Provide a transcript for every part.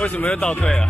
为什么又倒退了？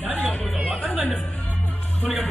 何が起こるか分からないんですとにかく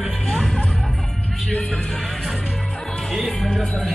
気をつけてエースの皆さん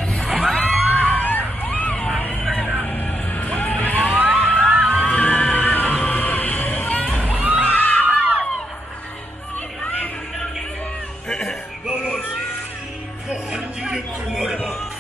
反重力長があれば